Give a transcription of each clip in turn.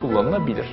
kullanılabilir.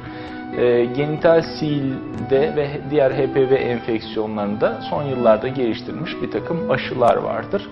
E, genital silde ve diğer HPV enfeksiyonlarında son yıllarda geliştirilmiş bir takım aşılar vardır.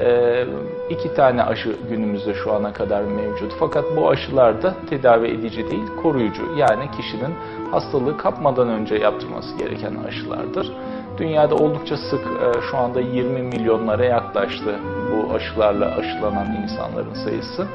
E, iki tane aşı günümüzde şu ana kadar mevcut. Fakat bu aşılar da tedavi edici değil, koruyucu. Yani kişinin hastalığı kapmadan önce yaptırması gereken aşılardır. Dünyada oldukça sık e, şu anda 20 milyonlara yaklaştı bu aşılarla aşılanan insanların sayısı.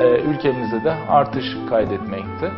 E, ülkemizde de artış kaydetmekte.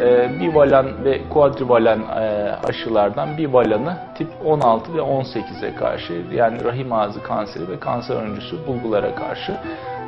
E, bivalent ve kuadrivalent e, aşılardan bivalanı tip 16 ve 18'e karşı yani rahim ağzı kanseri ve kanser öncüsü bulgulara karşı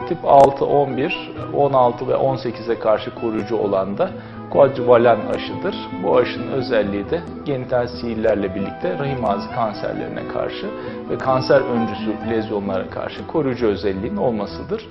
tip 6, 11, 16 ve 18'e karşı koruyucu olan da kuadrivalent aşıdır. Bu aşının özelliği de genital sihirlerle birlikte rahim ağzı kanserlerine karşı ve kanser öncüsü lezyonlara karşı koruyucu özelliğinin olmasıdır.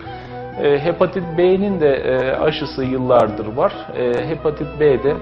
E, hepatit B'nin de e, aşısı yıllardır var. E, hepatit B'de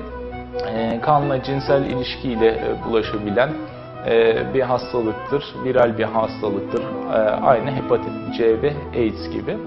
e, kanla cinsel ilişkiyle e, bulaşabilen e, bir hastalıktır. Viral bir hastalıktır. E, aynı hepatit C ve AIDS gibi.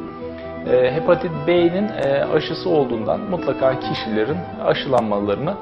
E, hepatit B'nin e, aşısı olduğundan mutlaka kişilerin aşılanmalarını